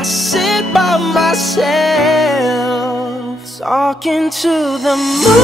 I sit by myself, talking to the moon,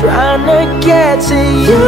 trying to get to you.